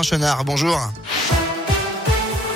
Chenard, bonjour.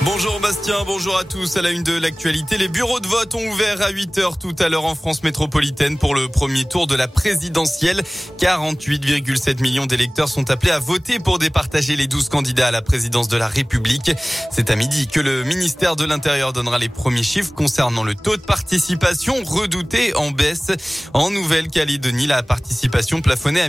Bonjour Bastien, bonjour à tous. À la une de l'actualité, les bureaux de vote ont ouvert à 8 heures tout à l'heure en France métropolitaine pour le premier tour de la présidentielle. 48,7 millions d'électeurs sont appelés à voter pour départager les 12 candidats à la présidence de la République. C'est à midi que le ministère de l'Intérieur donnera les premiers chiffres concernant le taux de participation redouté en baisse. En Nouvelle-Calédonie, la participation plafonnait à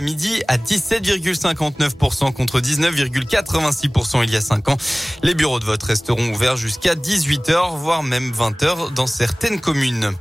midi à 17,59% contre 19,86% il y a 5 ans. Les bureaux de vote resteront ouvert jusqu'à 18h, voire même 20h dans certaines communes.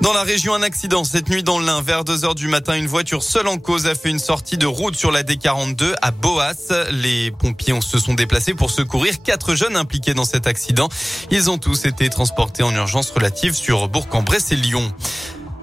Dans la région, un accident cette nuit dans l'Ain. Vers 2 heures du matin, une voiture seule en cause a fait une sortie de route sur la D42 à Boas. Les pompiers se sont déplacés pour secourir quatre jeunes impliqués dans cet accident. Ils ont tous été transportés en urgence relative sur Bourg-en-Bresse et Lyon.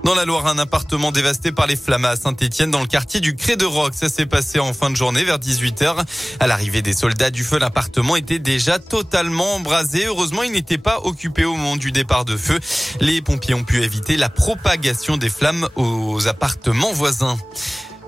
Dans la Loire, un appartement dévasté par les flammes à Saint-Etienne dans le quartier du Cré de Roc. Ça s'est passé en fin de journée vers 18h. À l'arrivée des soldats du feu, l'appartement était déjà totalement embrasé. Heureusement, il n'était pas occupé au moment du départ de feu. Les pompiers ont pu éviter la propagation des flammes aux appartements voisins.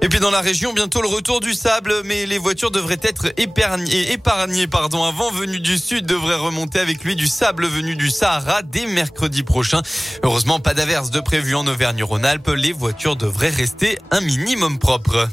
Et puis dans la région, bientôt le retour du sable, mais les voitures devraient être épargnées, épargnées pardon, avant venu du sud devrait remonter avec lui du sable venu du Sahara dès mercredi prochain. Heureusement, pas d'averse de prévu en Auvergne-Rhône-Alpes. Les voitures devraient rester un minimum propre.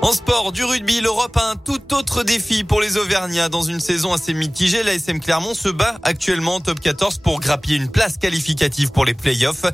En sport, du rugby, l'Europe a un tout autre défi pour les Auvergnats. Dans une saison assez mitigée, la SM Clermont se bat actuellement en top 14 pour grappiller une place qualificative pour les playoffs.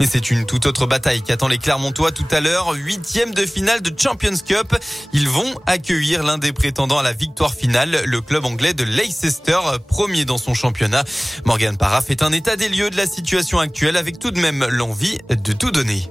Mais c'est une toute autre bataille qu'attend les Clermontois tout à l'heure. Huitième de finale de Champions Cup. Ils vont accueillir l'un des prétendants à la victoire finale, le club anglais de Leicester, premier dans son championnat. Morgan Parra fait un état des lieux de la situation actuelle avec tout de même l'envie de tout donner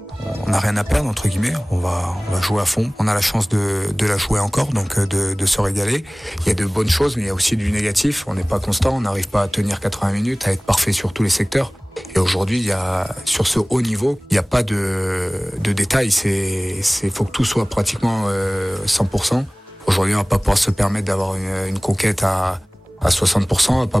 on n'a rien à perdre entre guillemets. On va, on va jouer à fond. On a la chance de, de la jouer encore, donc euh, de, de, se régaler. Il y a de bonnes choses, mais il y a aussi du négatif. On n'est pas constant, on n'arrive pas à tenir 80 minutes, à être parfait sur tous les secteurs. Et aujourd'hui, il y a sur ce haut niveau, il n'y a pas de, de détails. C'est, c'est faut que tout soit pratiquement euh, 100%. Aujourd'hui, on va pas pouvoir se permettre d'avoir une conquête à à 60%, à pas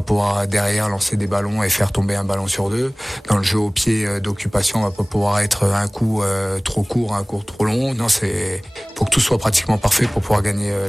pouvoir derrière lancer des ballons et faire tomber un ballon sur deux. Dans le jeu au pied euh, d'occupation, on va pas pouvoir être un coup euh, trop court, un coup trop long. Non, c'est faut que tout soit pratiquement parfait pour pouvoir gagner euh,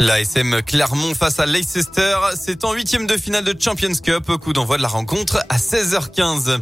La SM Clermont face à Leicester, c'est en huitième de finale de Champions Cup. Coup d'envoi de la rencontre à 16h15.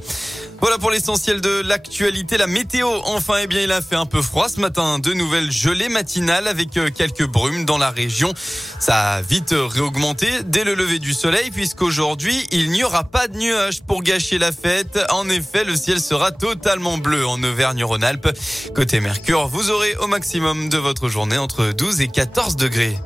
Voilà pour l'essentiel de l'actualité. La météo, enfin, eh bien, il a fait un peu froid ce matin. De nouvelles gelées matinales avec euh, quelques brumes dans la région. Ça a vite réaugmenté dès le lever du soleil puisqu'aujourd'hui, il n'y aura pas de nuages pour gâcher la fête. En effet, le ciel sera totalement bleu en Auvergne-Rhône-Alpes. Côté Mercure, vous aurez au maximum de votre journée entre 12 et 14 degrés.